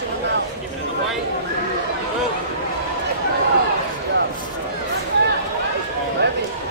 pushing them out. Keep it in the white. Move.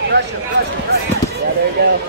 Pressure, pressure, pressure. Yeah,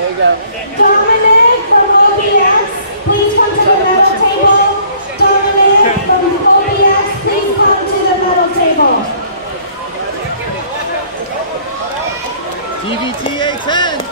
There you go. Dominic from OBX, please come to the medal table. Dominic from OBX, please come to the medal table. TVTA 10.